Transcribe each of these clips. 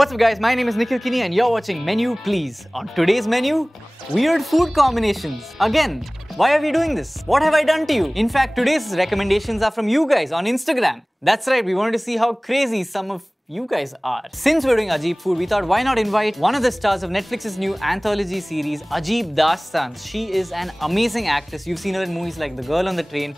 What's up guys, my name is Nikhil Kini and you're watching Menu Please. On today's menu, weird food combinations. Again, why are we doing this? What have I done to you? In fact, today's recommendations are from you guys on Instagram. That's right, we wanted to see how crazy some of you guys are. Since we're doing Ajib food, we thought why not invite one of the stars of Netflix's new anthology series, Ajeeb Daastaans. She is an amazing actress. You've seen her in movies like The Girl on the Train,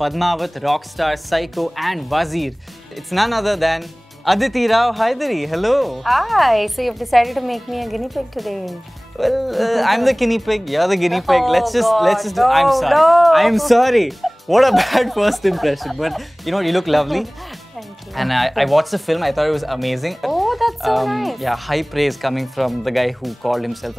Padmavat, Rockstar, Psycho, and Wazir. It's none other than Aditi Rao Hydari. Hello. Hi, so you've decided to make me a guinea pig today. Well, uh, I'm the guinea pig. You're the guinea pig. Oh, let's just let's just. do, I'm sorry. no. I'm sorry. What a bad first impression. But you know, you look lovely. Thank you. And I, I watched the film. I thought it was amazing. Oh, that's so Um, nice. Yeah, high praise coming from the guy who called himself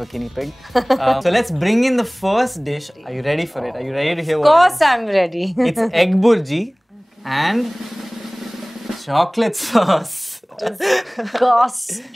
a guinea pig. Um, so let's bring in the first dish. Are you ready for it? Are you ready to hear Of what? it course. I'm ready. It's egg burji and chocolate sauce. Disgusting.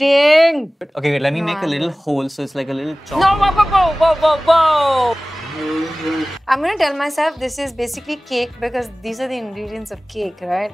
Okay, wait. Let me make a little hole so it's like a little chocolate. No, whoa, whoa, whoa, whoa, whoa. I'm gonna tell myself this is basically cake because these are the ingredients of cake, right?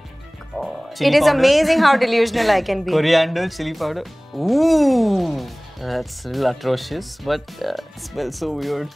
God. Chili it is powder. amazing how delusional I can be. Coriander, chili powder. Ooh, that's a little atrocious, but uh, it smells so weird.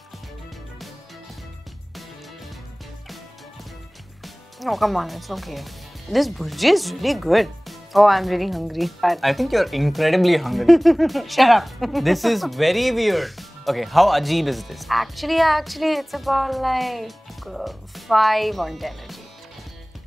Oh, come on, it's okay. This burji is really good. Oh, I'm really hungry. I think you're incredibly hungry. Shut up. this is very weird. Okay, how ajib is this? Actually, actually, it's about like uh, five on ten a G.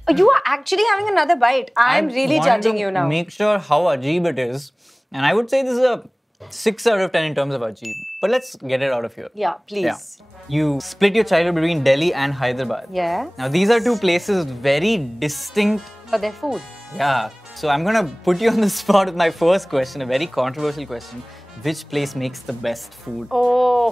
Oh, you are actually having another bite. I'm I really wanted judging you now. Make sure how ajib it is, and I would say this is a six out of ten in terms of ajib. But let's get it out of here. yeah, please. Yeah. You split your childhood between Delhi and Hyderabad. Yeah. Now these are two places very distinct For their food. Yeah. So I'm gonna put you on the spot with my first question, a very controversial question. Which place makes the best food? Oh,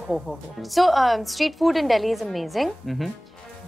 ho, ho, ho. So, um, street food in Delhi is amazing. Mhm.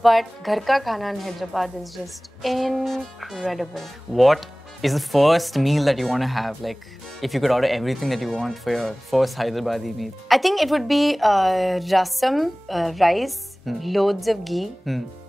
But ghar ka khana in Hyderabad is just incredible. What is the first meal that you want to have? Like, if you could order everything that you want for your first Hyderabadi meal. I think it would be uh, rasam, uh, rice, loads of ghee,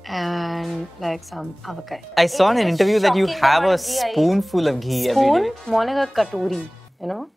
and like some avocado. I saw in an interview that you have a amount of ghee I spoonful of ghee Spoon, every day. more like a katuri, you know?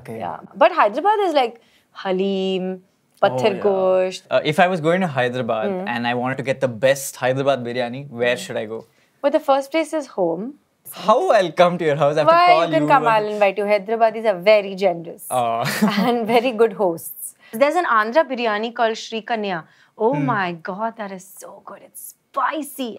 Okay. Yeah. But Hyderabad is like halim, pathir Oh, yeah. gosht. Uh, if I was going to Hyderabad Hmm. and I wanted to get the best Hyderabad biryani, where should I go? Well, the first place is home. How I'll come to your house? I Why call you can you. come, and- I'll invite you. Hyderabadis are very generous Oh. and very good hosts. There's an Andhra biryani called Sri Kanya. Oh Hmm. my god, that is so good. It's spicy.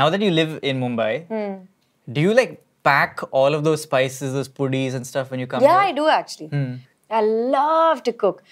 now that you live in Mumbai, Hmm. do you like pack all of those spices, those puddies and stuff when you come Yeah, I do actually. I love to cook.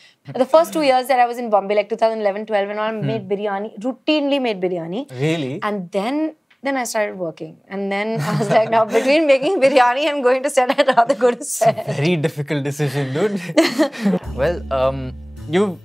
The first two years that I was in Bombay, like 2011, 12, and all, I made biryani, routinely made biryani. Really? And then then I started working. And then I was like, now between making biryani and going to set, I'd rather go to set. Very difficult decision, dude. well, um, you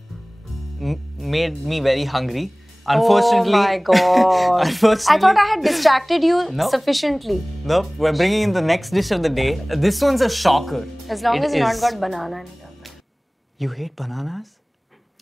m- made me very hungry. Unfortunately, Oh my god. unfortunately, I thought I had distracted you No. sufficiently. Nope, we're bringing in the next dish of the day. This one's a shocker. As long It as it's not got banana in it. You hate bananas?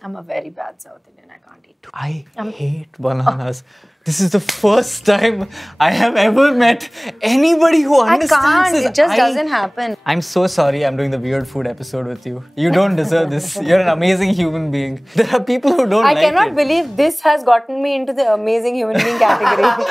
I'm a very bad South Indian. I can't eat. I hate bananas. This is the first time I have ever met anybody who understands I can't. this. It just I- doesn't happen. I'm so sorry I'm doing the weird food episode with you. You don't deserve this. You're an amazing human being. There are people who don't I like cannot it. believe this has gotten me into the amazing human being category.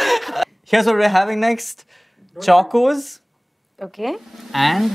Here's what we're having next. Chocos okay. and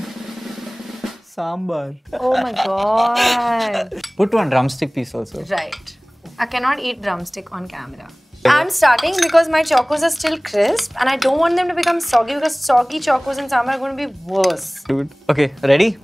sambar. Oh my god. Put one drumstick piece also. Right. I cannot eat drumstick on camera. I'm starting because my chocos are still crisp and I don't want them to become soggy because soggy chocos in sambar are going to be worse. Dude. Okay, ready?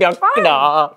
Yakda.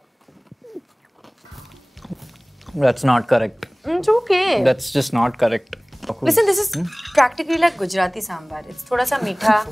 That's not correct. It's okay. That's just not correct. Listen, this is hmm? practically like Gujarati sambar. It's thoda sa meetha,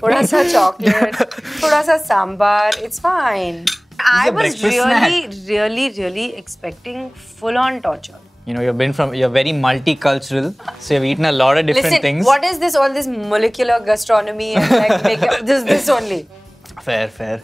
thoda sa chocolate, thoda sa sambar. It's fine. I was really, really, really expecting full-on torture. You know, you've been from, you're very multicultural, so you've eaten a lot of different Listen, things. what is this? All this molecular gastronomy and like this, this only. Fair, fair.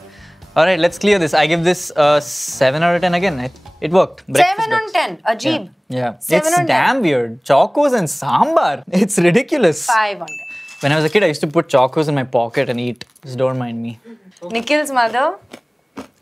All right, let's clear this. I give this uh, 7 out of 10 again. It, it worked. Breakfast Seven on works. ten. Ajib. Yeah. Seven it's damn weird. Chocos and sambar. It's ridiculous. Five on ten. When I was a kid, I used to put chocos in my pocket and eat. Just don't mind me. Nikhil's mother,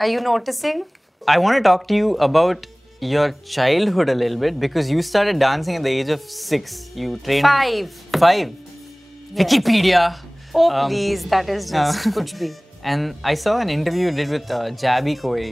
are you noticing? I want to talk to you about your childhood a little bit because you started dancing at the age of six. You trained. Five. Five. Wikipedia. Oh, Um, please, that is just kuch bhi. And I saw an interview you did with uh, Jabby Koi.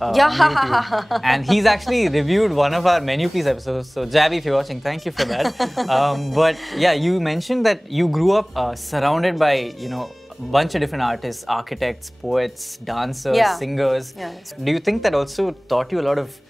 Uh, Yeah. and he's actually reviewed one of our Menu Please episodes. So, Jabby, if you're watching, thank you for that. um, but yeah, you mentioned that you grew up uh, surrounded by, you know, bunch of different artists, architects, poets, dancers, Yeah. singers. Yeah, Do you think that also taught you a lot of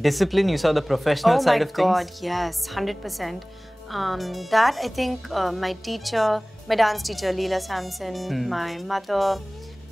discipline? You saw the professional Oh side of things? Oh my God, yes, 100%. Um, that I think uh, my teacher, my dance teacher, Leela Samson, Hmm. my mother,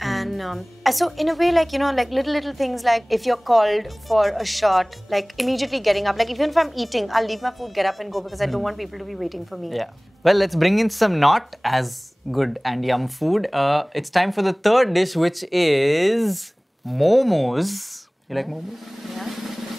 and um, uh, so in a way, like you know, like little little things like if you're called for a shot, like immediately getting up. Like even if I'm eating, I'll leave my food, get up and go because I don't want people to be waiting for me. Yeah. Well, let's bring in some not as good and yum food. Uh, it's time for the third dish, which is momos. You like momos? Yeah.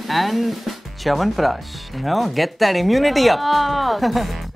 And chavanprash. You know, get that immunity up.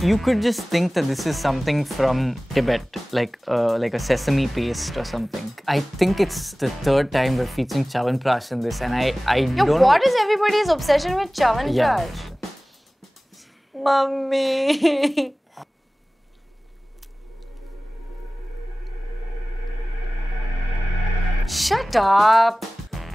You could just think that this is something from Tibet, like uh, like a sesame paste or something. I think it's the third time we're featuring chavanprash in this, and I I yo, don't. what know. is everybody's obsession with Chavan Yeah. Mummy. Shut up.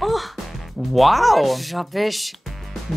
Oh, Wow, rubbish.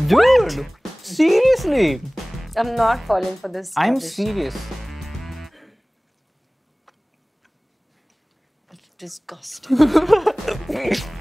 dude! Seriously, I'm not falling for this. I'm rubbish. serious. disgusting.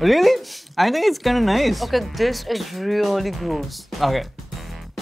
Really? I think it's kind of nice. okay, this is really gross. Okay.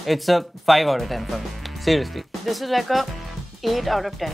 It's a 5 out of 10 for me. Seriously. This is like a 8 out of 10.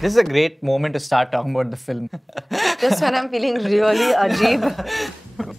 This is a great moment to start talking about the film. Just when I'm feeling really ajib.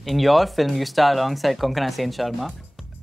In your film, you star alongside Konkana Sen Sharma.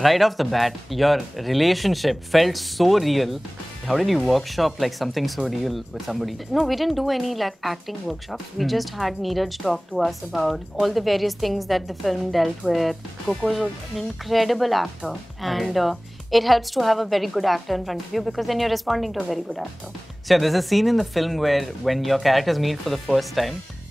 Right off the bat, your relationship felt so real. How did you workshop like something so real with somebody? No, we didn't do any like acting workshops. We just had Neeraj talk to us about all the various things that the film dealt with. Coco is an incredible actor, and uh, it helps to have a very good actor in front of you because then you're responding to a very good actor. So yeah, there's a scene in the film where when your characters meet for the first time,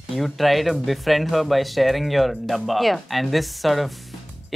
you try to befriend her by sharing your dabba. Yeah. And this sort of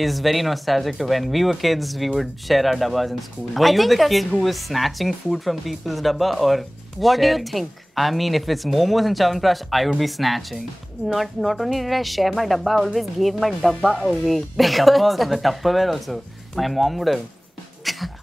is very nostalgic to when we were kids, we would share our dabbas in school. Were I you the kid who was snatching food from people's dabba or What do you think? I mean, if it's momos and chavanprash, I would be snatching. Not not only did I share my dabba, I always gave my dabba away. The dabba also, the Tupperware also. My mom would have.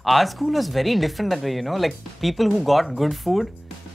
Our school was very different that way, you know. Like people who got good food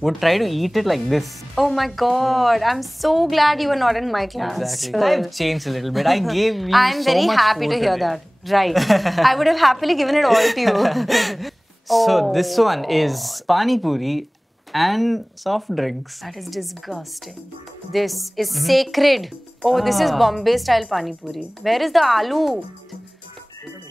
would try to eat it like this. Oh my god, I'm so glad you were not in my class. Exactly. I've changed a little bit. I gave you I'm so very happy to hear today. that. Right. I would have happily given it all to you. So this one is pani puri and soft drinks. That is disgusting. This is Mm-hmm. sacred. Oh, this is Ah. Bombay style pani puri. Where is the aloo?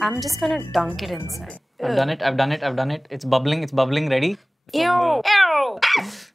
I'm just gonna dunk it inside. I've done it. I've done it. I've done it. It's bubbling. It's bubbling. Ready? Ew. Ew.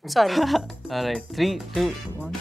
Sorry. All right. Three, two, one.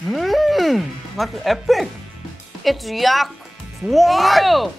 Mmm. That's epic. It's yuck. What? Ew.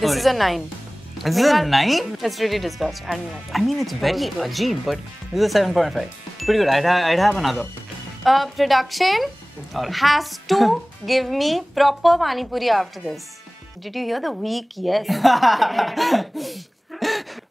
This is a nine. This Is a nine? It's really disgusting. I don't like it. I mean, it's very was ajib, but this is a seven point five. Pretty good. I'd, ha- I'd have another. Uh, production All right. has to give me proper pani puri after this. Did you hear the weak yes?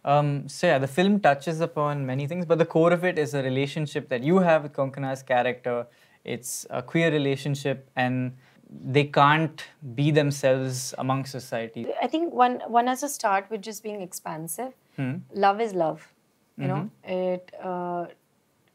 Um, so yeah, the film touches upon many things, but the core of it is a relationship that you have with Konkana's character. It's a queer relationship, and they can't be themselves among society. I think one one has to start with just being expansive. Hmm. Love is love. You know, Mm-hmm. it uh,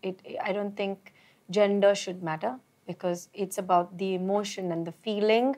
it. I don't think gender should matter because it's about the emotion and the feeling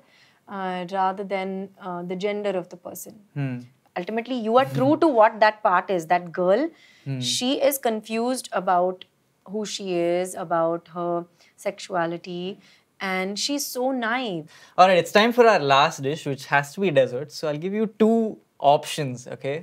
uh, rather than uh, the gender of the person. Hmm. Ultimately, you are true to what that part is. That girl, Hmm. she is confused about who she is, about her sexuality, and she's so naive. All right, it's time for our last dish, which has to be dessert. So I'll give you two options. Okay,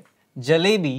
jalebi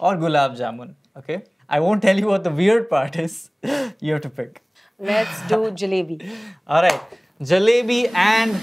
or gulab jamun. Okay, I won't tell you what the weird part is. you have to pick. Let's do jalebi. All right, jalebi and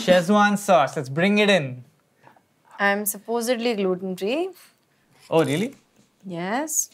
Szechuan sauce. Let's bring it in. I'm supposedly gluten free. Oh, really? Yes.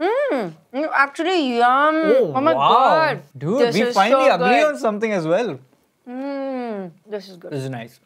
Mmm. Actually, yum. Oh, my wow. god. Dude, This we finally so agree good. on something as well. Mmm. This is good. This is nice.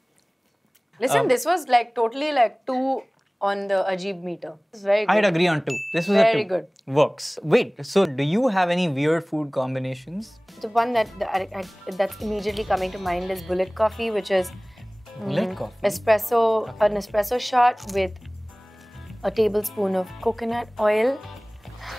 Listen, Um, this was like totally like two on the Ajib meter. It's very good. I'd agree on two. This was a Very good. Works. Wait, so do you have any weird food combinations? The one that, that I, I- that's immediately coming to mind is bullet coffee, which is Bullet mm, coffee. espresso, an espresso shot with a tablespoon of coconut oil.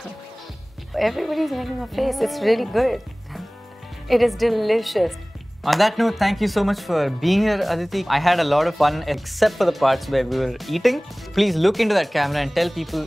Everybody's making a face. It's really good. It is delicious. On that note, thank you so much for being here, Aditi. I had a lot of fun, except for the parts where we were eating. Please look into that camera and tell people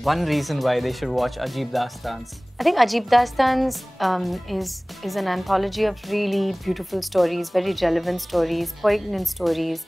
one reason why they should watch Ajeeb Daastaans. I think Ajeeb Daastaans um, is is an anthology of really beautiful stories, very relevant stories, poignant stories,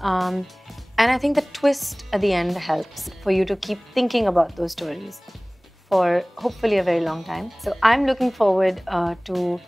um, and I think the twist at the end helps for you to keep thinking about those stories for hopefully a very long time. So I'm looking forward uh, to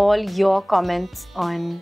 all your comments on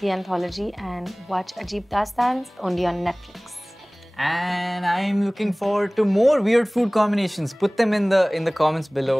the anthology and watch Ajeeb Daastaans only on Netflix. And I'm looking forward to more weird food combinations. Put them in the in the comments below.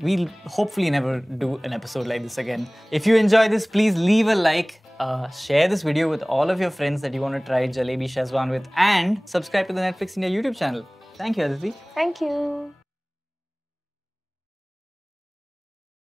We'll hopefully never do an episode like this again. If you enjoy this, please leave a like, uh, share this video with all of your friends that you want to try Jalebi Shezwan with, and subscribe to the Netflix India YouTube channel. Thank you, Aditi. Thank you.